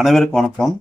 அனைவருக்கும் வணக்கம்.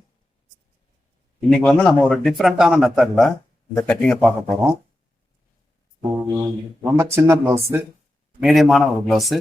இன்னைக்கு வந்து நம்ம ஒரு டிஃப்ரெண்ட்டான மெத்தடில் இந்த கட்டிங்கை பார்க்க போகிறோம் ரொம்ப சின்ன ப்ளவுஸு மீடியமான ஒரு ப்ளவுஸு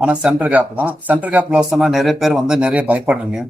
ஆனால் சென்டர் கேப் தான். சென்டர் கேப் ப்ளவுஸ்னால் நிறைய பேர் வந்து நிறைய பயப்படுறீங்க.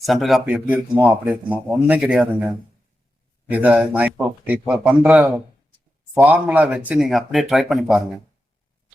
சென்டர் கேப் எப்படி இருக்குமோ அப்படி இருக்குமோ. ஒன்றும் கிடையாதுங்க. இதை நான் இப்போ இப்போ பண்ணுற ஃபார்முலா வச்சு நீங்கள் அப்படியே ட்ரை பண்ணி பாருங்கள்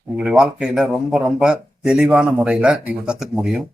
உங்களுடைய வாழ்க்கையில் ரொம்ப ரொம்ப தெளிவான முறையில் நீங்கள் கற்றுக்க முடியும்.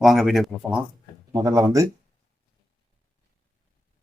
வாங்க வீடியோக்குள்ள போகலாம் முதல்ல வந்து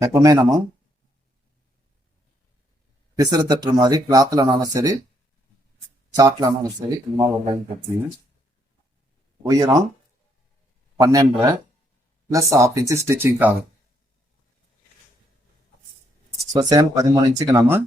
எப்பவுமே நம்ம பிசுறு தட்டுற மாதிரி கிளாத்லனாலும் சரி சாட்லனாலும் சரி இந்த மாதிரி ஒரு லைன் கட்டுறீங்க உயரம் பன்னெண்டரை ப்ளஸ் ஹாஃப் இன்ச்சு ஸ்டிச்சிங் ஆகும். ஸோ சேம் பதிமூணு இன்ச்சுக்கு நம்ம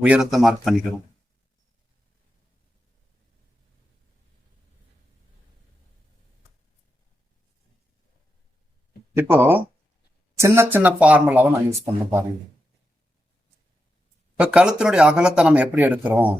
உயரத்தை மார்க் பண்ணிக்கிறோம். இப்போ சின்ன சின்ன ஃபார்முலாவை நான் யூஸ் பண்ண பாருங்க இப்போ கழுத்தினுடைய அகலத்தை நம்ம எப்படி எடுக்கிறோம்?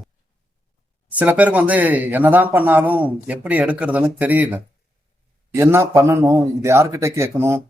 சில பேருக்கு வந்து என்னதான் பண்ணாலும் எப்படி எடுக்கிறதுன்னு தெரியல. என்ன பண்ணணும்? இது யார்கிட்ட கேட்கணும்?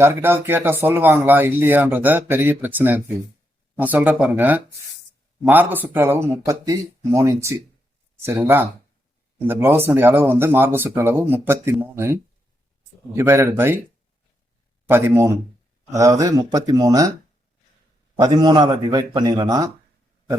யார்கிட்டயாவது கேட்டா சொல்லுவாங்களா? இல்லையான்றத பெரிய பிரச்சனை இருக்கு. நான் சொல்ற பாருங்க. மார்பு சுற்றளவு முப்பத்தி மூணு இன்ச்சு. சரிங்களா? இந்த பிளவுஸினுடைய அளவு வந்து மார்பு சுற்றளவு முப்பத்தி மூணு டிவைடட் பை பதிமூணு. அதாவது முப்பத்தி மூணு பதிமூணால டிவைட் பண்ணிடலன்னா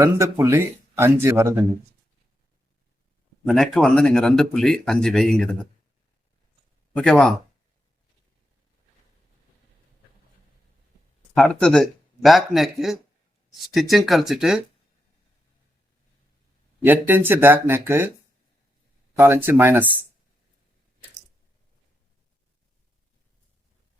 ரெண்டு புள்ளி அஞ்சு வருதுங்க. இந்த நெக்கு வந்து நீங்கள் ரெண்டு புள்ளி அஞ்சு வைங்கிறது ஓகேவா? அடுத்தது பேக் நெக்கு ஸ்டிச்சிங் கழிச்சிட்டு எட்டு இன்ச்சு பேக் நெக்கு கால் இன்ச்சு மைனஸ்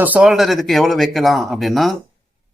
ஸோ ஷோல்டர் இதுக்கு எவ்வளோ வைக்கலாம் அப்படின்னா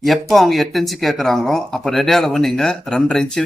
எப்போ அவங்க எட்டு இன்ச்சு கேட்குறாங்களோ அப்போ ரெடி அளவு நீங்கள் ரெண்டரை இன்ச்சு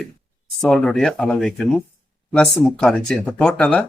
ஷோல்டருடைய அளவு வைக்கணும். ப்ளஸ் முக்கால் இன்ச்சு. அப்போ டோட்டலாக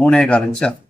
மூணே கால் இன்ச்சு? ஆகும்.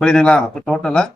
புரியுதுங்களா? அப்போ டோட்டலாக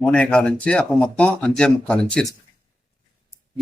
மூணே கால் இன்ச்சு. அப்போ மொத்தம் அஞ்சே முக்கால் இன்ச்சு இருக்கு.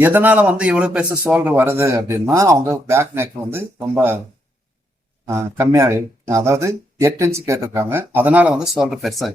எதனால வந்து இவ்வளோ பேச ஷோல்டர் வருது அப்படின்னா அவங்க பேக் நெக் வந்து ரொம்ப கம்மியாக அதாவது எட்டு இன்ச்சு கேட்டிருக்காங்க. அதனால வந்து ஷோல்டர் பெருசாக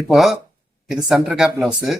இப்போ இது சென்டர் கேப் பிளவுஸு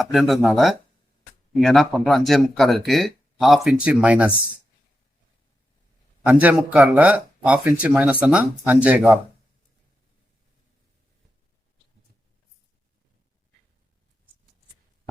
அப்படின்றதுனால இங்கே என்ன பண்ணுறோம் அஞ்சே முக்கால் இருக்கு. ஹாஃப் இன்ச்சு மைனஸ் அஞ்சே முக்காலில் ஹாஃப் இன்ச்சு மைனஸ்னா அஞ்சே கால்.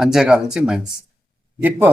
அஞ்சே கால் இன்ச்சு மைனஸ் இப்போ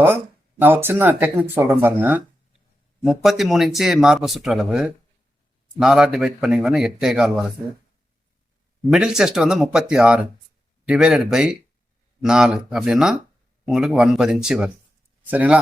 நான் ஒரு சின்ன டெக்னிக் சொல்கிறேன் பாருங்க. முப்பத்தி மூணு இன்ச்சு மார்பு சுற்றளவு நாலா டிவைட் பண்ணிங்கன்னா எட்டே கால் வருது மிடில் செஸ்ட் வந்து முப்பத்தி ஆறு. டிவைடட் பை நாலு. அப்படின்னா உங்களுக்கு ஒன்பது இன்ச்சு வருது சரிங்களா?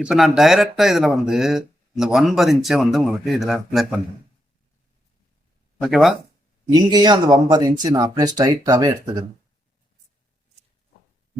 இப்போ நான் டைரெக்டாக இதில் வந்து இந்த ஒன்பது இன்ச்சை வந்து உங்களுக்கு இதில் அப்ளை பண்ணுறேன். ஓகேவா இங்கேயும் அந்த ஒன்பது இன்ச்சு நான் அப்படியே ஸ்ட்ரைட்டாகவே எடுத்துக்கிறேன்.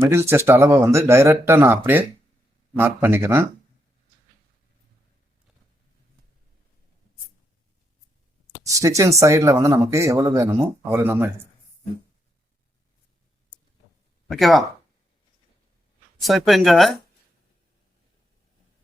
மிடில் செஸ்ட் அளவை வந்து டைரெக்டாக நான் அப்படியே மார்க் பண்ணிக்கிறேன். ஸ்டிச்சிங் சைடில் வந்து நமக்கு எவ்வளோ வேணுமோ அவ்வளோ நம்ம ஓகேவா ஸோ இப்போ இங்கே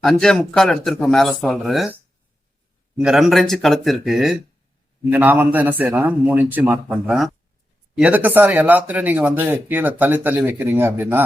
அஞ்சே முக்கால் எடுத்திருக்கோம் மேலே சொல்ற இங்கே ரெண்டரை இன்ச்சு கழுத்து இருக்கு. இங்கே நான் வந்து என்ன செய்யறேன் மூணு இன்ச்சு மார்க் பண்ணுறேன் எதுக்கு சார் எல்லாத்துலயும் நீங்கள் வந்து கீழே தள்ளி தள்ளி வைக்கிறீங்க அப்படின்னா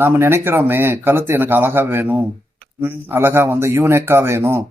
நாம் நினைக்கிறோமே கழுத்து எனக்கு அழகா வேணும். அழகாக அழகா வந்து யூனிக்காக வேணும்.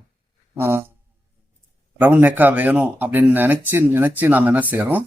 ரவுண்ட் நெக்கா வேணும் அப்படின்னு நினைச்சு நினைச்சு நாம் என்ன செய்யறோம்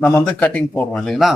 நம்ம வந்து கட்டிங் போடுறோம் இல்லைங்களா?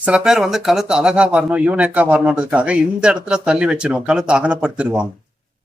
சில பேர் வந்து கழுத்து அழகா வரணும் யூ நெக்கா வரணுன்றதுக்காக இந்த இடத்துல தள்ளி வச்சிருவாங்க கழுத்து அகலப்படுத்திடுவாங்க.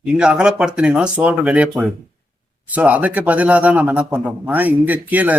இங்க அகலப்படுத்தினீங்கன்னா சோல்டர் வெளியே போயிடும். ஸோ அதுக்கு பதிலாக தான் நம்ம என்ன பண்றோம்னா இங்க கீழே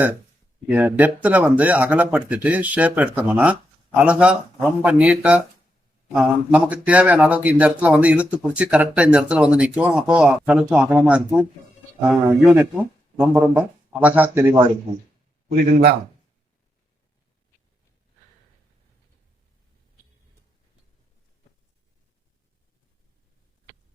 டெப்த்ல வந்து அகலப்படுத்திட்டு ஷேப் எடுத்தோம்னா அழகா ரொம்ப நீட்டா நமக்கு தேவையான அளவுக்கு இந்த இடத்துல வந்து இழுத்து பிடிச்சி கரெக்டா இந்த இடத்துல வந்து நிற்கும் அப்போ கழுத்தும் அகலமா இருக்கும். யூனிட்டும் ரொம்ப ரொம்ப அழகா தெளிவா இருக்கும். புரியுதுங்களா?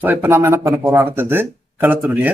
ஸோ இப்போ நம்ம என்ன பண்ண போறோம்? அடுத்தது கழுத்தினுடைய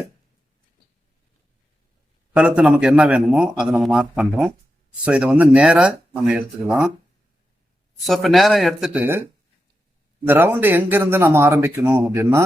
கழுத்து நமக்கு என்ன வேணுமோ அதை நம்ம மார்க் பண்றோம். ஸோ இதை வந்து நேராக நம்ம எடுத்துக்கலாம். ஸோ இப்போ நேராக எடுத்துட்டு இந்த ரவுண்டு எங்கிருந்து நம்ம ஆரம்பிக்கணும் அப்படின்னா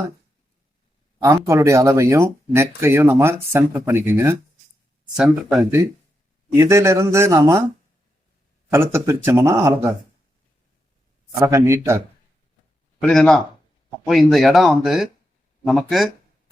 ஆம்கோலுடைய அளவையும் நெக்கையும் நம்ம சென்டர் பண்ணிக்கோங்க. சென்டர் பண்ணிட்டு இதிலிருந்து நம்ம கழுத்தை பிரிச்சோம்னா அழகா அழகா நீட்டாக புரியுதுங்களா? அப்போ இந்த இடம் வந்து நமக்கு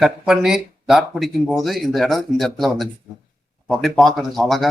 கட் பண்ணி டாட் பிடிக்கும் போது இந்த இடம் இந்த இடத்துல வந்து நிற்கும். அப்போ அப்படியே பார்க்கறதுக்கு அழகா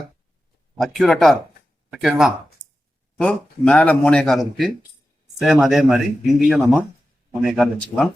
அக்யூரேட்டா இருக்கும். ஓகேங்களா? ஸோ மேலே மூணே கால் இருக்கு. சேம் அதே மாதிரி இங்கேயும் நம்ம மூணே கால் வச்சுக்கலாம்.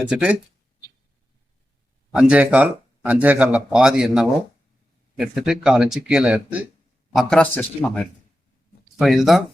வச்சுட்டு அஞ்சே கால் அஞ்சே காலில் பாதி என்னவோ எடுத்துட்டு கால் இன்ச்சு கீழே எடுத்து அக்ராஸ் செஸ்ட் நம்ம எடுத்து ஸோ இதுதான்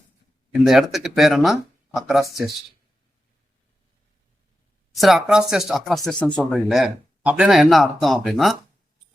இந்த இடத்துக்கு பேர் என்ன? அக்ராஸ் செஸ்ட் சரி அக்ராஸ் செஸ்ட் அக்ராஸ் செஸ்ட்னு சொல்றீங்களே. அப்படின்னா என்ன அர்த்தம் அப்படின்னா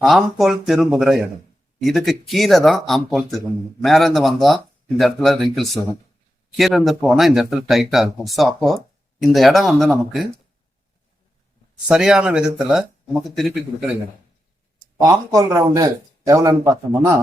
ஆம்கோல் திரும்புகிற இடம். இதுக்கு கீழே தான் ஆம்கோல் திரும்பணும். மேல இருந்து வந்தா இந்த இடத்துல ரிங்கிள்ஸ் வரும். கீழே இருந்து போனா இந்த இடத்துல டைட்டா இருக்கும். ஸோ அப்போ இந்த இடம் வந்து நமக்கு சரியான விதத்துல நமக்கு திருப்பி கொடுக்குறீங்க இடம். ரவுண்டு எவ்வளோன்னு பார்த்தோம்னா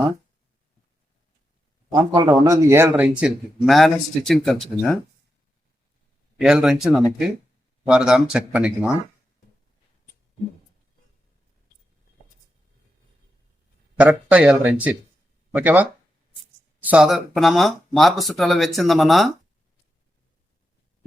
ஆம்கோல் ரவுண்டு வந்து ஏழரை இன்ச்சு இருக்கு. மேலே ஸ்டிச்சிங் கழிச்சுடுங்க ஏழரை இன்ச்சு நமக்கு வருதான்னு செக் பண்ணிக்கலாம். கரெக்டாக ஏழரை இன்ச்சு ஓகேவா ஸோ அதை இப்போ நம்ம மார்பு சுற்றால வச்சிருந்தோம்னா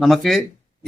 நமக்கு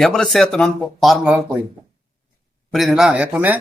எவ்வளோ சேர்த்தணும்னு ஃபார்முலாவில் போயிருக்கும். புரியுதுங்களா? எப்பவுமே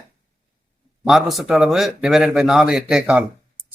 மார்பு சுற்றளவு டிவைடட் பை நாலு எட்டே கால்.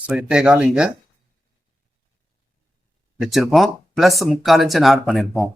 ஸோ எட்டே கால் இங்கே வச்சிருப்போம். ப்ளஸ் முக்கால் இன்ச்சு ஆட் பண்ணியிருப்போம்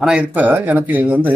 ஆனால் இப்போ எனக்கு இது வந்து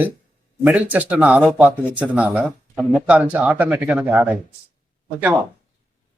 மிடில் செஸ்ட்டை நான் அளவு பார்த்து வச்சதுனால அந்த முக்கால் இன்ச்சு ஆட்டோமேட்டிக்காக எனக்கு ஆட் ஆயிடுச்சு. ஓகேவா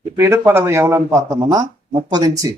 இப்போ இடுப்பளவு எவ்வளோன்னு பார்த்தோம்னா முப்பது இன்ச்சு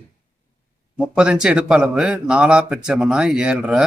முப்பது இன்ச்சு இடுப்பளவு நாலா பிரிச்சோம்னா ஏழரை.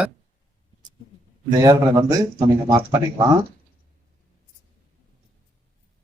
இந்த ஏழரை வந்து நீங்கள் இங்கே மார்க் பண்ணிக்கலாம்.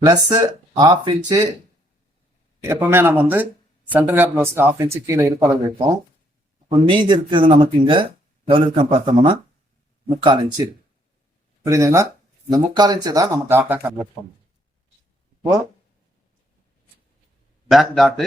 ப்ளஸ்ஸு ஆஃப் இன்ச்சு எப்பவுமே நம்ம வந்து சென்டர் கேப் ப்ளவுஸ்க்கு ஆஃப் இன்ச்சு கீழே இருப்பளவு வைப்போம். இப்போ மீதி இருக்கிறது நமக்கு இங்கே எவ்வளோ இருக்குன்னு பார்த்தோம்னா முக்கால் இன்ச்சு இருக்கு புரியுதுங்களா? இந்த முக்கால் இன்ச்சு தான் நம்ம டாட்டா கன்வெர்ட் பண்ணணும் இப்போ பேக் டாட்டு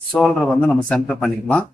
ஷோல்டர் வந்து நம்ம சென்டர் பண்ணிக்கலாம்.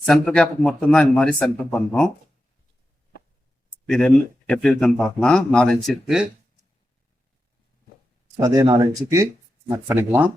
சென்டர் கேப்புக்கு மட்டும்தான் இந்த மாதிரி சென்டர் பண்ணுறோம் இது என்ன- எப்படி இருக்குன்னு பார்க்கலாம். நாலு இன்ச்சு ஸோ அதே நாலேஜுக்கு இன்ச்சுக்கு நட் பண்ணிக்கலாம்.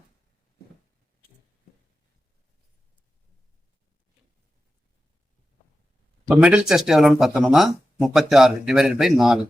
இப்போ மிடில் செஸ்ட் எவ்வளோன்னு பார்த்தோம்னா முப்பத்தி ஆறு டிவைடட் பை நாலு.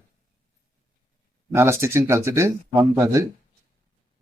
மேலே ஸ்டிச்சிங் கழிச்சிட்டு ஒன்பது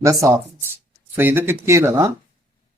ப்ளஸ் ஆஃப் ஸோ இதுக்கு கீழே தான்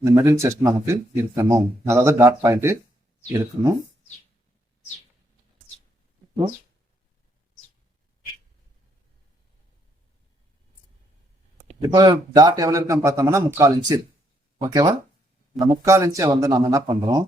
இந்த மிடில் செஸ்ட் நமக்கு இருக்கணும். அதாவது டாட் பாயிண்ட்டு இருக்கணும். இப்போ டாட் எவ்வளோ இருக்குன்னு பார்த்தோம்னா முக்கால் இன்ச்சு. இருக்கு ஓகேவா இந்த முக்கால் இன்ச்சை வந்து நம்ம என்ன பண்ணுறோம்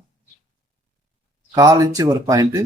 கால் இன்ச்சு ஒரு பாயிண்ட்டு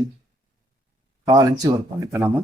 கால் இன்ச்சு ஒரு பாயிண்ட்டை நம்ம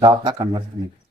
டாட்டாக கன்வெர்ட் பண்ணிக்கலாம்.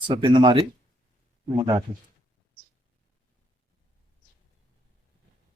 ஸோ இப்போ இந்த மாதிரி நம்ம டாட்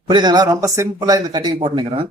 புரியுதுங்களா? ரொம்ப சிம்பிளாக இந்த கட்டிங் போட்டுனுக்கிறேன்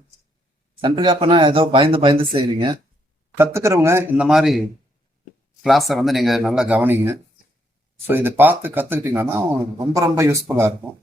சென்டர் கேப்னா ஏதோ பயந்து பயந்து செய்கிறீங்க கற்றுக்கிறவங்க இந்த மாதிரி கிளாஸை வந்து நீங்கள் நல்லா கவனிங்க. ஸோ இதை பார்த்து கற்றுக்கிட்டீங்கன்னா ரொம்ப ரொம்ப யூஸ்ஃபுல்லாக இருக்கும்.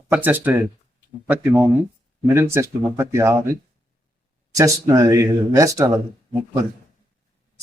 அப்பர் செஸ்ட்டு முப்பத்தி மூணு மிடில் செஸ்ட்டு முப்பத்தி ஆறு செஸ்ட் வேஸ்ட் அளவு முப்பது.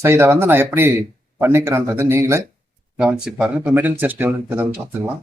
ஸோ இதை வந்து நான் எப்படி பண்ணிக்கிறேன்றதை நீங்களே கவனிச்சு பாருங்கள் இப்போ மிடில் செஸ்ட் எவ்வளோ இருக்குதுன்னு பார்த்துக்கலாம்.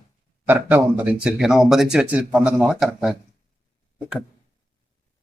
கரெக்டாக ஒன்பது இன்ச்சு இருக்குது ஏன்னா ஒன்பது இன்ச்சு வச்சு பண்ணதுனால கரெக்டாக இருக்குது கட்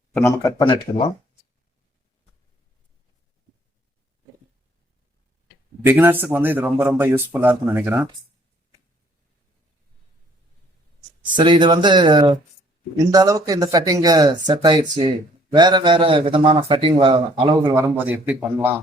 இப்போ நம்ம கட் பண்ணி எடுத்துக்கலாம். பிகினர்ஸுக்கு வந்து இது ரொம்ப ரொம்ப யூஸ்ஃபுல்லாக இருக்கும்னு நினைக்கிறேன். சரி இது வந்து இந்த அளவுக்கு இந்த கட்டிங் செட் ஆயிடுச்சு வேற வேற விதமான கட்டிங் அளவுகள் வரும்போது எப்படி பண்ணலாம்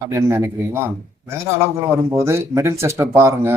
அப்படின்னு நினைக்கிறீங்களா? வேற அளவுகள் வரும்போது மிடில் செஸ்ட்டை பாருங்க.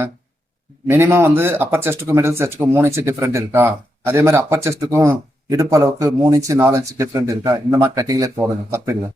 மினிமம் வந்து அப்பர் செஸ்ட்டுக்கும் மிடில் செஸ்ட்டுக்கும் மூணு இன்ச்சு டிஃப்ரெண்ட் இருக்கா? அதே மாதிரி அப்பர் செஸ்ட்டுக்கும் இடுப்பு அளவுக்கு மூணு இன்ச்சு நாலு இன்ச்சு டிஃப்ரெண்ட் இருக்கா? இந்த மாதிரி கட்டிங்லேயே போடுங்க தப்பு இல்லை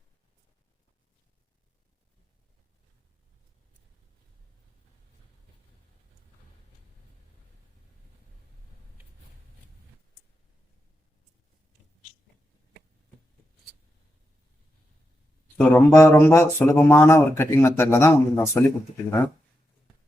ஸோ ரொம்ப ரொம்ப சுலபமான ஒரு கட்டிங் மெத்தடில் தான் உங்களுக்கு நான் சொல்லி கொடுத்துருக்குறேன்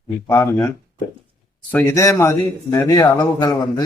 நீ பாருங்க. ஸோ இதே மாதிரி நிறைய அளவுகள் வந்து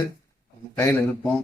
உங்கள் கையில் இருக்கும்.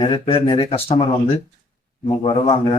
நிறைய பேர் நிறைய கஸ்டமர் வந்து நமக்கு வருவாங்க.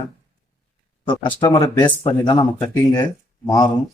ஸோ கஸ்டமரை பேஸ் பண்ணி தான் நம்ம கட்டிங்கு மாறும்.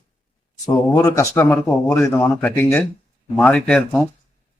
ஸோ ஒவ்வொரு கஸ்டமருக்கும் ஒவ்வொரு விதமான கட்டிங்கு மாறிட்டே இருக்கும்.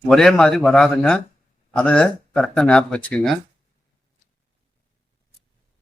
ஒரே மாதிரி வராதுங்க. அதை கரெக்டாக ஞாபகம் வச்சுக்கோங்க.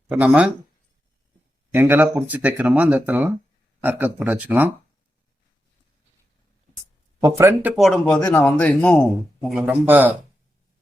இப்போ நம்ம எங்கெல்லாம் பிடிச்சி தைக்கிறோமோ அந்த இடத்துலலாம் அர்க்கத் போட்டு வச்சுக்கலாம். இப்போ ஃப்ரண்ட் போடும்போது நான் வந்து இன்னும் உங்களுக்கு ரொம்ப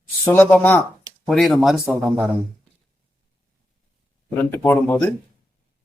சுலபமாக புரியுற மாதிரி சொல்கிறேன் பாருங்க. ஃப்ரண்ட் போடும்போது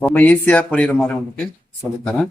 ரொம்ப ஈஸியாக புரியுற மாதிரி உங்களுக்கு சொல்லித்தரேன்.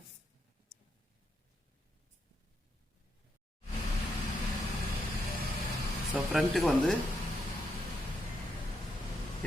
ஸோ ஃப்ரண்ட்டுக்கு வந்து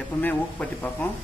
எப்பவுமே ஊக்குப்பட்டி பார்ப்போம்.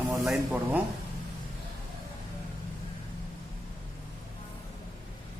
நம்ம ஒரு லைன் போடுவோம்.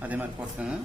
அதே மாதிரி போட்டுக்கோங்க.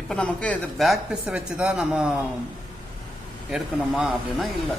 இப்போ நமக்கு இது பேக் பீஸை வச்சு தான் நம்ம எடுக்கணுமா அப்படின்னா இல்லை.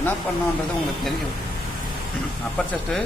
என்ன பண்ணோன்றது உங்களுக்கு தெரியும். அப்பர் செஸ்ட்டு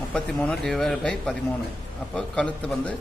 முப்பத்தி மூணு டிவைட் பை பதிமூணு. அப்போ கழுத்து வந்து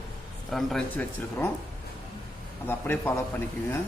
ரெண்டரை இன்ச்சு வச்சுருக்குறோம். அதை அப்படியே ஃபாலோ பண்ணிக்கோங்க.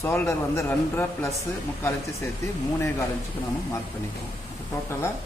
ஷோல்டர் வந்து ரெண்டரை ப்ளஸ்ஸு முக்கால் இன்ச்சு சேர்த்து மூணே கால் இன்ச்சுக்கு நம்ம மார்க் பண்ணிக்கிறோம். அப்போ டோட்டலாக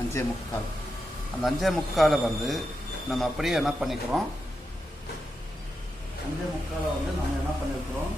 அஞ்சே முக்கால். அந்த அஞ்சே முக்காலை வந்து நம்ம அப்படியே என்ன பண்ணிக்கிறோம்? அஞ்சே முக்காலை வந்து நம்ம என்ன பண்ணியிருக்கிறோம்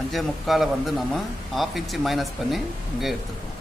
அஞ்சே முக்காலை வந்து நம்ம ஆஃப் இன்ச்சு மைனஸ் பண்ணி இங்கே எடுத்துக்கிறோம்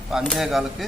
இப்போ அஞ்சே காலுக்கு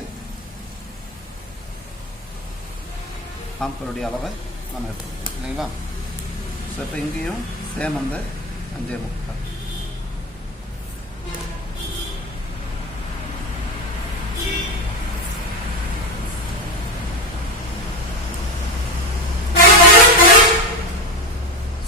சாம்பிளுடைய அளவை நம்ம எடுத்துக்கிறோம் இல்லைங்களா? ஸோ இப்போ இங்கேயும் சேம் அந்த அஞ்சே முக்கால்.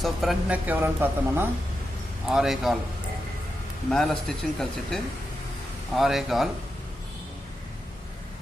ஸோ ஃப்ரண்ட் நெக் எவ்வளோன்னு பார்த்தோம்னா ஆறே கால். மேலே ஸ்டிச்சிங் கழிச்சிட்டு ஆறே கால்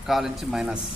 கால் இன்ச்சு மைனஸ்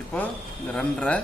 இப்போ இந்த ரெண்டரை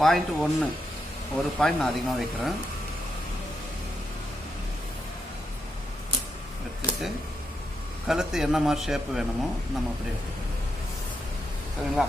பாயிண்ட் ஒன்று ஒரு பாயிண்ட் நான் அதிகமாக வைக்கிறேன். எடுத்துட்டு கழுத்து என்ன மாதிரி ஷேப் வேணுமோ நம்ம அப்படியே எடுத்துக்கலாம். சரிங்களா?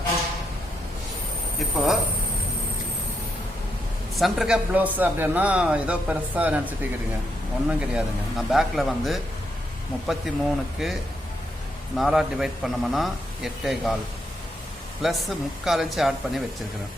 இப்போ சென்டர் கேப் ப்ளவுஸ் அப்படின்னா ஏதோ பெருசாக நினச்சிட்டு கேட்டுங்க ஒன்றும் கிடையாதுங்க. நான் பேக்கில் வந்து முப்பத்தி மூணுக்கு நாலாக டிவைட் பண்ணோம்னா எட்டே கால். ப்ளஸ் முக்கால் இன்ச்சு ஆட் பண்ணி வச்சுருக்கிறேன்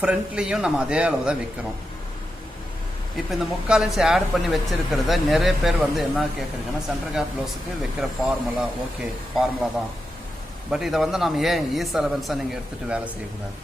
ஃப்ரண்ட்லேயும் நம்ம அதே அளவு தான் வைக்கிறோம். இப்போ இந்த முக்கால் இன்ச்சு ஆட் பண்ணி வச்சுருக்கிறத நிறைய பேர் வந்து என்ன கேட்குறீங்கன்னா சென்டர் கேப் ப்ளவுஸுக்கு வைக்கிற ஃபார்முலா ஓகே ஃபார்முலா தான். பட் இதை வந்து நம்ம ஏன் ஈஸ் அலவன்ஸாக நீங்கள் எடுத்துகிட்டு வேலை செய்யக்கூடாது?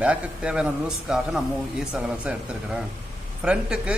பேக்குக்கு தேவையான லூஸுக்காக நம்ம ஈஸ் அலவன்ஸாக எடுத்துருக்குறேன் ஃப்ரண்ட்டுக்கு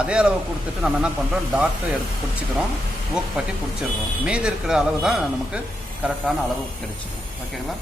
அதே அளவு கொடுத்துட்டு நம்ம என்ன பண்ணுறோம் டாட்டு எடுத்து பிடிச்சிக்கிறோம். ஊக் பட்டி பிடிச்சிருக்கோம் மீதி இருக்கிற அளவு தான் நமக்கு கரெக்டான அளவு கிடைச்சிடும். ஓகேங்களா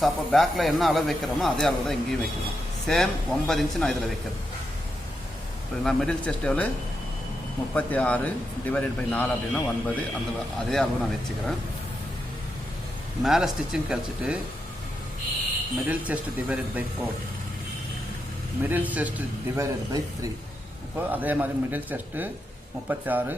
ஸோ அப்போ பேக்கில் என்ன அளவு வைக்கிறோமோ அதே அளவு தான் இங்கேயும் வைக்கணும். சேம் ஒன்பது இன்ச்சு நான் இதில் வைக்கிறேன் புரியுங்களா மிடில் செஸ்ட் எவ்வளோ முப்பத்தி ஆறு டிவைடட் பை நாலு அப்படின்னா ஒன்பது. அந்த அதே அளவு நான் வச்சுக்கிறேன். மேலே ஸ்டிச்சிங் கழிச்சிட்டு middle chest divided by four middle chest divided by three இப்போ அதே மாதிரி மிடில் செஸ்ட்டு முப்பத்தி ஆறு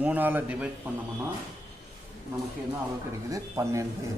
மூணால் டிவைட் பண்ணோம்னா நமக்கு என்ன அளவு கிடைக்குது? பன்னெண்டு.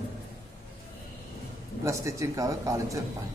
ப்ளஸ் ஸ்டிச்சிங்காக காலேஜ் இருப்பாங்க.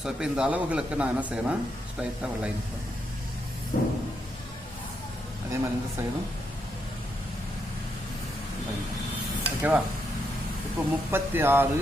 ஸோ இப்போ இந்த அளவுகளுக்கு நான் என்ன செய்யணும் ஸ்ட்ரைட்டாக ஒரு லைன் போடுறேன். அதே மாதிரி இந்த சைடும் ஓகேவா இப்போ முப்பத்தி ஆறு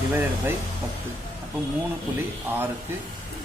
டிவைடட் பை பத்து. அப்போ மூணு புள்ளி ஆறுக்கு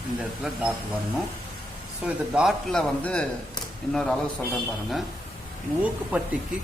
இந்த இடத்துல டாட் வரணும். ஸோ இந்த டாட்டில் வந்து இன்னொரு அளவு சொல்கிறேன் பாருங்கள் ஊக்குப்பட்டிக்கு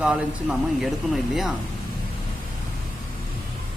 கால் நம்ம இங்கே எடுக்கணும் இல்லையா?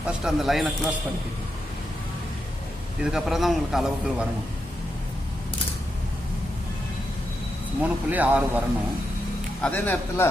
ஃபஸ்ட்டு அந்த லைனை க்ளோஸ் பண்ணிக்கிட்டு இதுக்கப்புறம் தான் உங்களுக்கு அளவுகள் வரணும். மூணு புள்ளி ஆறு வரணும். அதே நேரத்தில்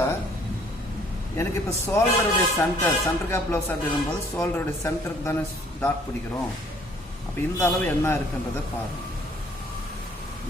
எனக்கு இப்போ சோல்டருடைய சென்டர் சென்டர் கேப் ப்ளவுஸ் அப்படிங்கும்போது சோல்டருடைய சென்டருக்கு தானே டாட் பிடிக்கிறோம். அப்போ இந்த அளவு என்ன இருக்குன்றதை பாருங்கள்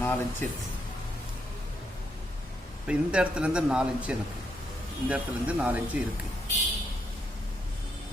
நாலு இன்ச்சு இருக்கு. இப்போ இந்த இடத்துலேருந்து நாலு இன்ச்சு எனக்கு இந்த இடத்துலேருந்து நாலு இன்ச்சு இருக்குது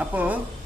அப்போது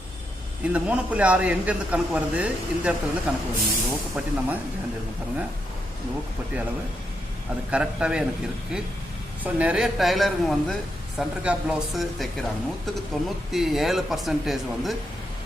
இந்த மூணு புள்ளி ஆறு எங்கேருந்து கணக்கு வருது? இந்த இடத்துலேருந்து கணக்கு வருது. இந்த ஊக்குப்பட்டி நம்ம இருக்கோம் பாருங்கள் இந்த ஊக்குப்பட்டி அளவு அது கரெக்டாகவே எனக்கு இருக்குது ஸோ நிறைய டைலருங்க வந்து சென்டர் கேப் ப்ளவுஸு தைக்கிறாங்க. நூற்றுக்கு தொண்ணூற்றி ஏழு பர்சன்டேஜ் வந்து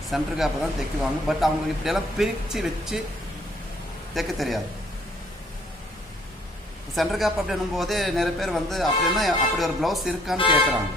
சென்டர் கேப்பை தான் தைக்குவாங்க. பட் அவங்களுக்கு இப்படியெல்லாம் பிரித்து வச்சு தைக்க தெரியாது. சென்டர் கேப் அப்படின்னும் போதே நிறைய பேர் வந்து அப்படின்னா அப்படி ஒரு ப்ளவுஸ் இருக்கான்னு கேட்குறாங்க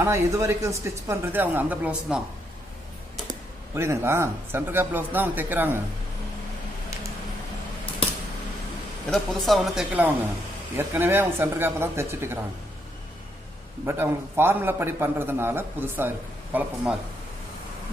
ஆனால் இது வரைக்கும் ஸ்டிச் பண்ணுறதே அவங்க அந்த ப்ளவுஸ் தான். புரியுதுங்களா? சென்டர் கேப் ப்ளவுஸ் தான் அவங்க தைக்கிறாங்க. ஏதோ புதுசாக ஒன்றும் தைக்கல அவங்க. ஏற்கனவே அவங்க சென்டர் கேப்பை தான் தைச்சிட்டு இருக்கிறாங்க. பட் அவங்களுக்கு ஃபார்முலா படி பண்ணுறதுனால புதுசாக இருக்குது குழப்பமாக இருக்குது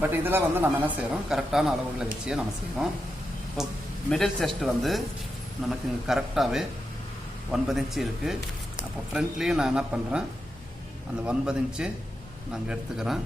பட் இதில் வந்து நம்ம என்ன செய்கிறோம் கரெக்டான அளவுகளை வச்சே நம்ம செய்கிறோம் இப்போ மிடில் செஸ்ட் வந்து நமக்கு இங்கே கரெக்டாகவே ஒன்பது இன்ச்சு இருக்குது அப்போ ஃப்ரண்ட்லேயும் நான் என்ன பண்ணுறேன் அந்த ஒன்பது இன்ச்சு நாங்கள் எடுத்துக்கிறோம்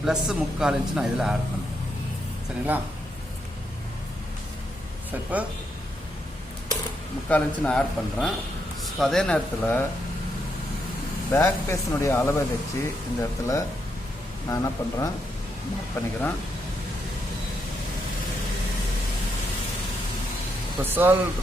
ப்ளஸ்ஸு ப்ளஸ் முக்கால் இன்ச்சு நான் இதில் ஆட் பண்ணுறேன் சரிங்களா? ஸோ இப்போ முக்கால் இன்ச்சு நான் ஆட் பண்ணுறேன் ஸோ அதே நேரத்தில் பேக் பேஸினுடைய அளவை வச்சு இந்த இடத்துல நான் என்ன பண்ணுறேன் மார்க் பண்ணிக்கிறேன். இப்போ சால்வ்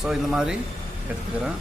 ஸோ இந்த மாதிரி எடுத்துக்கிறேன்.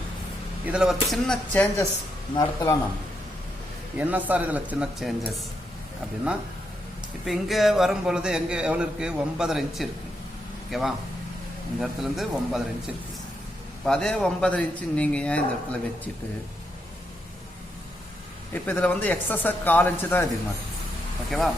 இதில் ஒரு சின்ன சேஞ்சஸ் நடத்தலாம் நம்ம. என்ன சார் இதில் சின்ன சேஞ்சஸ் அப்படின்னா இப்போ இங்கே வரும் பொழுது எங்கே எவ்வளோ இருக்குது ஒன்பதரை இன்ச்சு இருக்குது ஓகேவா இந்த இடத்துலேருந்து ஒன்பதரை இன்ச்சு இருக்குது இப்போ அதே ஒன்பதரை இன்ச்சு நீங்கள் ஏன் இந்த இடத்துல வச்சுட்டு இப்போ இதில் வந்து எக்ஸஸாக கால் இன்ச்சு தான் இது மாதிரி. ஓகேவா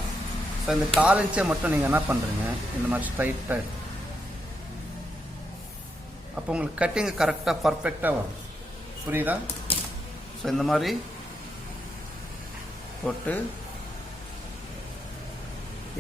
ஸோ இந்த கால் இன்ச்சை மட்டும் நீங்கள் என்ன பண்ணுறீங்க இந்த மாதிரி ஸ்ட்ரைட்டாக அப்போ உங்களுக்கு கட்டிங் கரெக்டாக பர்ஃபெக்டாக வரும். புரியுதா? ஸோ இந்த மாதிரி போட்டு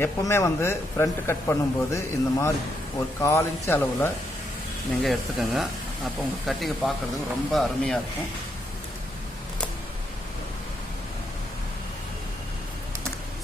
எப்பவுமே வந்து ஃப்ரண்ட் கட் பண்ணும்போது இந்த மாதிரி ஒரு கால் இன்ச்சு அளவில் நீங்கள் எடுத்துக்கோங்க. அப்போ உங்கள் கட்டிங்கை பார்க்குறதுக்கு ரொம்ப அருமையாக இருக்கும்.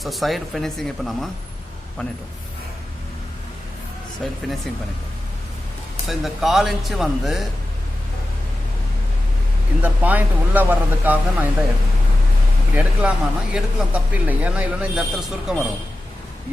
ஸோ சைடு ஃபினிஷிங் இப்போ நம்ம பண்ணிட்டோம். சைடு ஃபினிஷிங் பண்ணிட்டோம். ஸோ இந்த கால் இன்ச்சு வந்து இந்த பாயிண்ட் உள்ளே வர்றதுக்காக நான் இதை எடுத்தேன். இப்படி எடுக்கலாமான்னா எடுக்கலாம் தப்பு இல்லை. ஏன்னா இல்லைன்னா இந்த இடத்துல சுருக்கம் வரும்.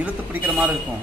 இழுத்து பிடிக்கிற மாதிரி இருக்கும்.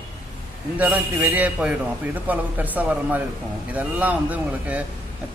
இந்த இடம் இப்படி வெளியே போயிடும். அப்போ இடுப்பு அளவு பெருசாக வர்ற மாதிரி இருக்கும். இதெல்லாம் வந்து உங்களுக்கு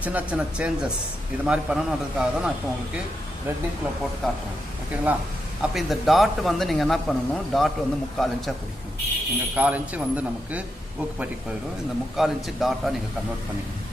சின்ன சின்ன சேஞ்சஸ் இது மாதிரி பண்ணணுன்றதுக்காக தான் நான் இப்போ உங்களுக்கு ரெட் இங்கில் போட்டு காட்டுறேன். ஓகேங்களா அப்போ இந்த டாட் வந்து நீங்கள் என்ன பண்ணணும்? டாட் வந்து முக்கால் இன்ச்சாக பிடிக்கும். நீங்கள் கால் இன்ச்சு வந்து நமக்கு ஊக்குப்பட்டிக்கு போயிடும். இந்த முக்கால் இன்ச்சு டாட்டாக நீங்கள் கன்வெர்ட் பண்ணிக்கணும்.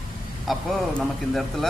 அப்போது நமக்கு இந்த இடத்துல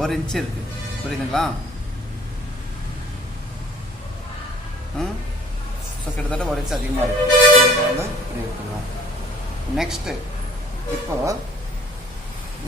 ஒரு இன்ச்சு இருக்குது புரியுதுங்களா? ம்? ஸோ கிட்டத்தட்ட ஒரு இன்ச்சு அதிகமாக இருக்குது வந்து இப்படி எடுத்துக்கலாம். நெக்ஸ்ட்டு இப்போது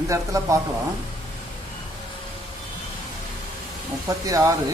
இந்த இடத்துல பார்க்கலாம். முப்பத்தி ஆறு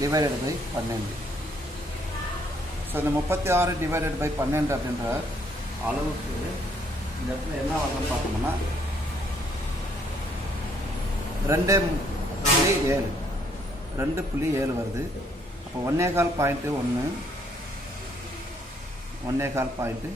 டிவைடட் பை பன்னெண்டு. ஸோ இந்த முப்பத்தி ஆறு டிவைடட் பை பன்னெண்டு அப்படின்ற அளவுக்கு இந்த இடத்துல என்ன வரணும்னு பார்த்தோம்னா ரெண்டு புள்ளி ஏழு. ரெண்டு புள்ளி ஏழு வருது. அப்போ ஒன்னே கால் பாயிண்ட்டு ஒன்று ஒன்னே கால் பாயிண்ட்டு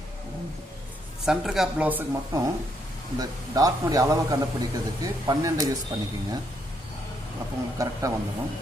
சென்டர் கேப் ப்ளவுஸுக்கு மட்டும் இந்த டாட்னுடைய அளவை கண்டுபிடிக்கிறதுக்கு பன்னெண்டு யூஸ் பண்ணிக்கோங்க. அப்போ உங்களுக்கு கரெக்டாக வந்துடும்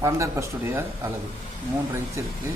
பன்னெண்டு பஸ்டுடைய அளவு மூன்று இன்ச் இருக்குது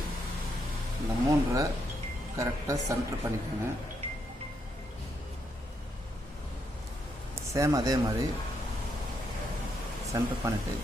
இந்த மூன்றை கரெக்டாக சென்டர் பண்ணிக்கோங்க சேம் அதே மாதிரி சென்டர் பண்ணிட்டு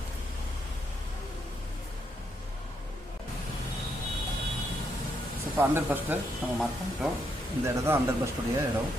இப்போ அண்டர் பஸ்ட்டு நம்ம மார்க் பண்ணிட்டோம். இந்த இடம் தான் அண்டர் பஸ்டுடைய இடம்.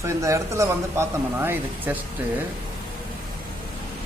ஸோ இந்த இடத்துல வந்து பார்த்தோம்னா இது செஸ்ட்டு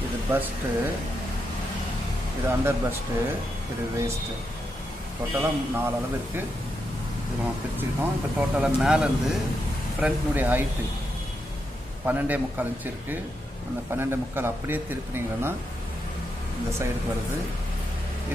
இது பஸ்ட்டு இது அண்டர் பஸ்ட்டு இது வேஸ்ட்டு டோட்டலாக நாலு அளவு இருக்குது இது நம்ம பிரிச்சுக்கிட்டோம். இப்போ டோட்டலாக மேலேருந்து ஃப்ரண்ட்னுடைய ஹைட்டு பன்னெண்டே முக்கால் இன்ச்சு இருக்குது அந்த பன்னெண்டே முக்கால் அப்படியே திருப்பினீங்கன்னா இந்த சைடுக்கு வருது.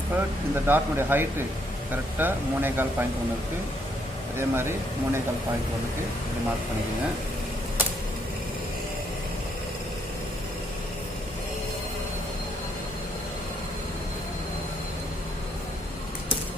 இப்போ இந்த டாட்னுடைய ஹைட்டு கரெக்டாக மூணே கால் பாயிண்ட் ஒன்று இருக்குது அதே மாதிரி மூணே கால் பாயிண்ட் ஒன்றுக்கு இது மார்க் பண்ணிக்கோங்க.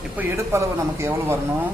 இப்போ இடுப்பளவு நமக்கு எவ்வளோ வரணும்?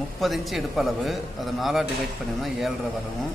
முப்பது இன்ச்சு எடுப்பளவு. அதை நாலாக டிவைட் பண்ணிங்கன்னா ஏழரை வரணும்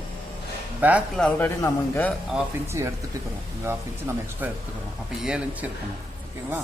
பேக்கில் ஆல்ரெடி நம்ம இங்கே ஆஃப் இன்ச்சு எடுத்துட்டுக்கிறோம். இங்கே ஆஃப் இன்ச்சு நம்ம எக்ஸ்ட்ரா எடுத்துக்கிறோம். அப்போ ஏழு இன்ச்சு இருக்கணும். ஓகேங்களா?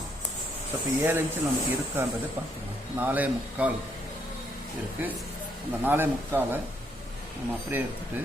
ஸோ இப்போ ஏழு இன்ச்சு நமக்கு இருக்கான்றது பார்த்துக்கலாம் நாலே முக்கால் இருக்குது அந்த நாலே முக்காலை நம்ம அப்படியே எடுத்துட்டு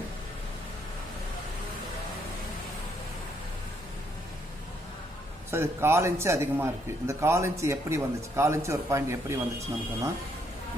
ஸோ இது கால் இன்ச்சு அதிகமாக இருக்குது இந்த கால் இன்ச்சு எப்படி வந்துச்சு? கால் இன்ச்சு ஒரு பாயிண்ட் எப்படி வந்துச்சு நமக்குன்னா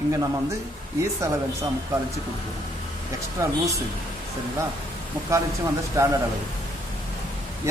இங்கே நம்ம வந்து ஈஸ் அலவென்ஸாக முக்கால் இன்ச்சு கொடுக்குறோம் எக்ஸ்ட்ரா லூஸு சரிங்களா? முக்கால் இன்ச்சு வந்து ஸ்டாண்டர்ட் அளவு.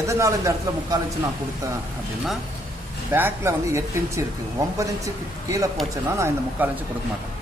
எதனால் இந்த இடத்துல முக்கால் இன்ச்சு நான் கொடுத்தேன் அப்படின்னா பேக்கில் வந்து எட்டு இன்ச்சு இருக்குது ஒன்பது இன்ச்சுக்கு கீழே போச்சுன்னா நான் இந்த முக்கால் இன்ச்சு கொடுக்க மாட்டேன்.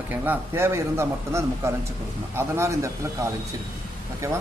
ஓகேங்களா? தேவை இருந்தால் மட்டும்தான் இந்த முக்கால் இன்ச்சு கொடுக்கணும். அதனால் இந்த இடத்துல கால் இன்ச்சு இருக்குது ஓகேவா?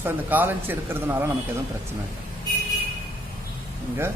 ஸோ இந்த கால் இன்ச்சு இருக்கிறதுனால நமக்கு எதுவும் பிரச்சனை இல்லை. இங்கே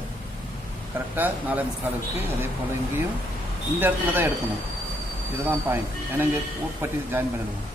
கரெக்டாக நாலே முக்கால் இருக்குது அதே போல் இங்கேயும் இந்த இடத்துல தான் எடுக்கணும். இதுதான் பாயிண்ட் ஏன்னா இங்கே ஊட்பட்டி ஜாயின் பண்ணிடுவோம்.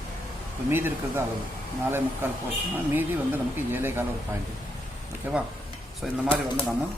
இப்போ மீதி இருக்கிறது அளவு நாலே முக்கால் போச்சுன்னா மீதி வந்து நமக்கு ஏழே கால ஒரு பாயிண்ட் ஓகேவா? ஸோ இந்த மாதிரி வந்து நம்ம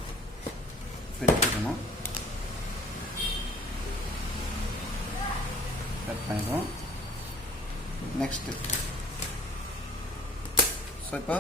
பிரிச்சுக்கணும் கட் பண்ணிடுவோம். நெக்ஸ்ட்டு ஸோ இப்போ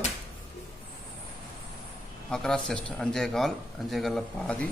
அக்ராஸ் செஸ்ட் அஞ்சே கால் அஞ்சே காலில் பாதி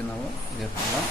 என்னவோ இதே எடுத்துக்கலாம்.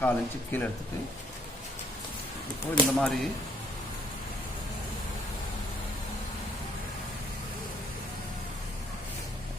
கால் இன்ச்சு கீழே எடுத்துட்டு இப்போ இந்த மாதிரி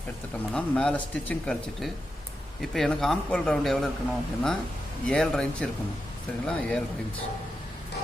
எடுத்துட்டோம்னா மேலே ஸ்டிச்சிங் கழிச்சிட்டு இப்போ எனக்கு ஆம்கோல் ரவுண்ட் எவ்வளோ இருக்கணும் அப்படின்னா ஏழரை இன்ச் இருக்கணும். சரிங்களா? ஏழரை இன்ச்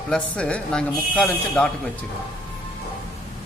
ப்ளஸ்ஸு நாங்கள் முக்கால் இன்ச்சு டாட்டுக்கு வச்சுக்கிறோம்.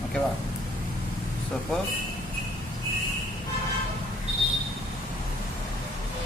ஓகேவா ஸோ இப்போ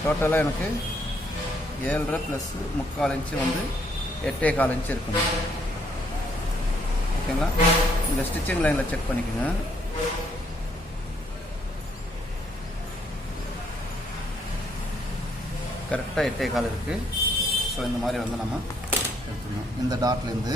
டோட்டலாக எனக்கு ஏழரை ப்ளஸ் முக்கால் இன்ச்சு வந்து எட்டே கால் இன்ச்சு இருக்கணும். ஓகேங்களா இந்த ஸ்டிச்சிங் லைனில் செக் பண்ணிக்கோங்க. கரெக்டாக எட்டே கால் இருக்குது ஸோ இந்த மாதிரி வந்து நம்ம எடுத்துக்கணும். இந்த டாட்லேருந்து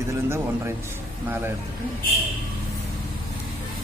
இதுலேருந்து ஒன்றரை இன்ச் மேலே எடுத்துட்டு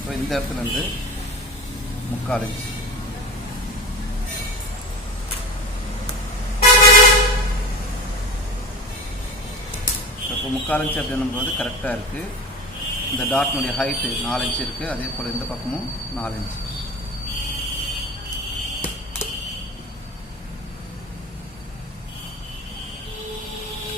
ஸோ இந்த இடத்துலேருந்து முக்கால் இன்ச் இப்போ முக்கால் இன்ச்சு அப்படின்னும்போது கரெக்டாக இருக்குது இந்த டாட்னுடைய ஹைட்டு நாலு இன்ச்சு இருக்குது அதே போல் இந்த பக்கமும் நாலு இன்ச்சு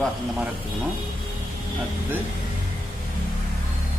ஓகேவா இந்த மாதிரி எடுத்துக்கணும் அடுத்து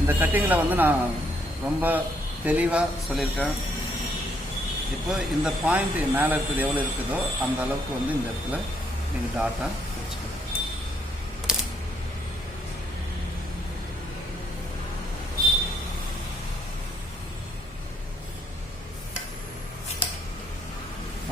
இந்த கட்டிங்கில் வந்து நான் ரொம்ப தெளிவாக சொல்லியிருக்கேன். இப்போ இந்த பாயிண்ட் மேலே இருக்கிறது எவ்வளோ இருக்குதோ அந்த அளவுக்கு வந்து இந்த இடத்துல நீங்கள் டாட்டா வச்சுக்கணும்.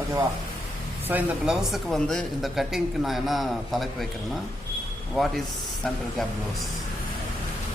ஓகேவா? ஸோ இந்த ப்ளவுஸுக்கு வந்து இந்த கட்டிங்க்கு நான் என்ன தலைப்பு வைக்கிறேன்னா what is central gap blouse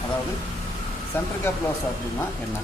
அதாவது சென்ட்ரல் கேப் ப்ளவுஸ் அப்படின்னா என்ன?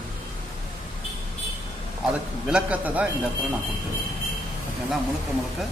அதுக்கு விளக்கத்தை தான் இந்த இடத்துல நான் கொடுத்துருவேன் ஓகேங்களா? முழுக்க முழுக்க.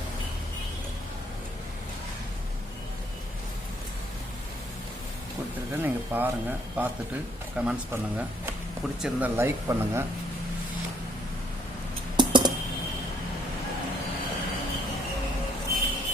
கொடுத்துருக்கேன் நீங்கள் பாருங்கள் பார்த்துட்டு கமெண்ட்ஸ் பண்ணுங்கள் பிடிச்சிருந்தா லைக் பண்ணுங்கள்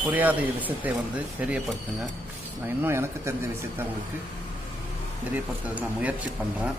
புரியாத விஷயத்தை வந்து தெரியப்படுத்துங்க. நான் இன்னும் எனக்கு தெரிஞ்ச விஷயத்த உங்களுக்கு தெரியப்படுத்துறதுக்கு நான் முயற்சி பண்ணுறேன்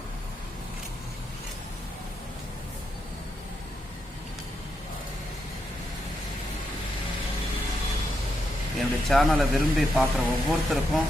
என்னுடைய சேனலை விரும்பி பார்க்குற ஒவ்வொருத்தருக்கும்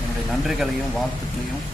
என்னுடைய நன்றிகளையும் வாழ்த்துக்களையும்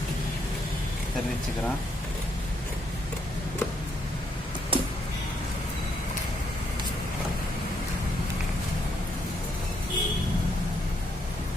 தெரிவிச்சுக்கிறேன்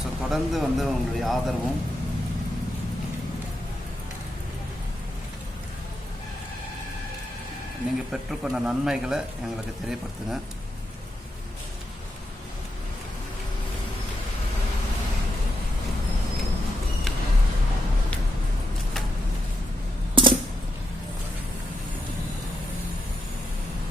ஸோ தொடர்ந்து வந்து உங்களுடைய ஆதரவும் நீங்கள் பெற்றுக்கொண்ட நன்மைகளை எங்களுக்கு தெரியப்படுத்துங்க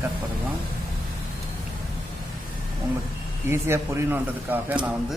கட் பண்ணலாம் உங்களுக்கு ஈஸியாக புரியணுன்றதுக்காக நான் வந்து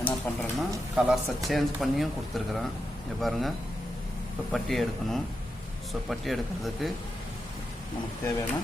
என்ன பண்ணுறேன்னா கலர்ஸை சேஞ்ச் பண்ணியும் கொடுத்துருக்குறேன். இங்கே பாருங்கள் இப்போ பட்டி எடுக்கணும். ஸோ பட்டி எடுக்கிறதுக்கு நமக்கு தேவையான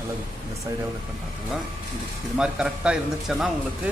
அளவு. இந்த சைடு எவ்வளோ இருக்குன்னு பார்த்துக்கலாம். இது இது மாதிரி கரெக்டாக இருந்துச்சுன்னா உங்களுக்கு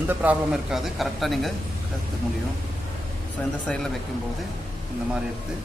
எந்த ப்ராப்ளமும் இருக்காது. கரெக்டாக நீங்கள் கற்றுக்க முடியும். ஸோ இந்த சைடில் வைக்கும்போது இந்த மாதிரி எடுத்து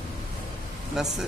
ப்ளஸ்ஸு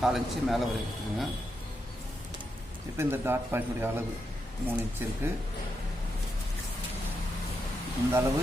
காலஞ்சி மேலே வரைக்கும் இப்போ இந்த டாட் பாயிண்டுடைய அளவு. மூணு இன்ச் இருக்குது இந்த அளவு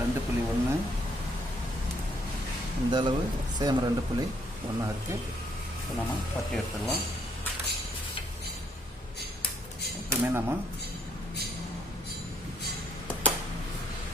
ரெண்டு புள்ளி ஒன்று இந்த அளவு சேம் ரெண்டு புள்ளி ஒன்றா இருக்குது இப்போ நம்ம பட்டி எடுத்துடலாம். எப்பவுமே நம்ம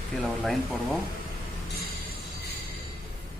கீழே ஒரு லைன் போடுவோம்.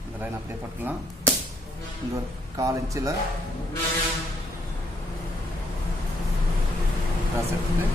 இந்த லைன் அப்படியே போட்டுக்கலாம். இங்கே ஒரு கால் இன்ச்சில் கிராஸ் எடுத்து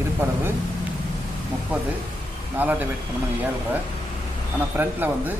இருப்பளவு முப்பது நாலாக டிவைட் பண்ணணும் ஏழரை. ஆனால் ஃப்ரண்ட்டில் வந்து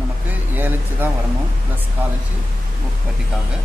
நமக்கு ஏழு இன்ச்சு தான் வரணும் ப்ளஸ் கால் இன்ச்சு புக் பட்டிக்காக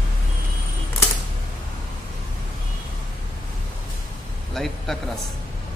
லைட்டாக கிராஸ்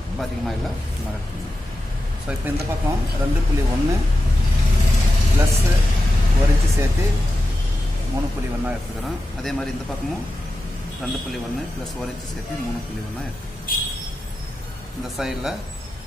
ரொம்ப அதிகமாக இல்லை மறக்கணும். ஸோ இப்போ இந்த பக்கம் ரெண்டு புள்ளி ஒன்று ப்ளஸ்ஸு ஒரு இன்ச்சு சேர்த்து மூணு புள்ளி ஒன்றா எடுத்துக்கிறோம். அதே மாதிரி இந்த பக்கமும் ரெண்டு புள்ளி ஒன்று ப்ளஸ் ஒரு இன்ச்சு சேர்த்து மூணு புள்ளி ஒன்றா இருக்குது இந்த சைடில்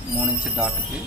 மூணு இன்ச்சு டாட்டுக்கு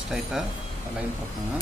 ஸ்ட்ரைட்டாக லைன் போட்டுங்க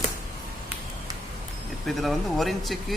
இப்போ இதில் வந்து ஒரு இன்ச்சுக்கு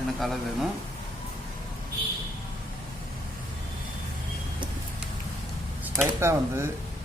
எனக்கு அளவு வேணும். ஸ்ட்ரைட்டாக வந்து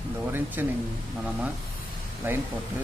இந்த ஒரு இன்ச்சை நீங்கள் நம்ம லைன் போட்டு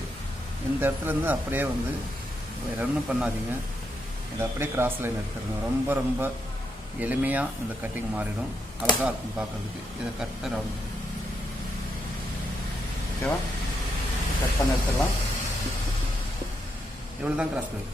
இந்த இடத்துலேருந்து அப்படியே வந்து வேறு ஒன்றும் பண்ணாதீங்க. இதை அப்படியே கிராஸ் லைன் எடுத்துருங்க ரொம்ப ரொம்ப எளிமையாக இந்த கட்டிங் மாறிடும். அழகாக இருக்கும் பார்க்கறதுக்கு. இதை கரெக்டாக ரவுண்ட் ஓகேவா கட் பண்ணி எடுத்துடலாம். இவ்வளோ தான் கிராஸ் லைன்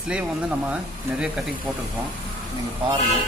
ஸ்லீவ் வந்து நம்ம நிறைய கட்டிங் போட்டிருக்கோம். நீங்கள் பாருங்கள்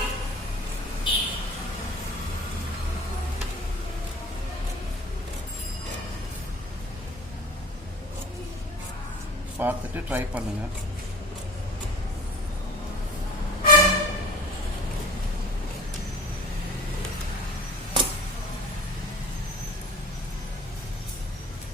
பார்த்துட்டு ட்ரை பண்ணுங்கள்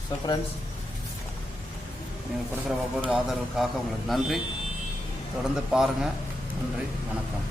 ஸோ ஃப்ரெண்ட்ஸ் நீங்கள் கொடுக்குற ஒவ்வொரு ஆதரவுக்காக உங்களுக்கு நன்றி. தொடர்ந்து பாருங்கள் நன்றி. வணக்கம்.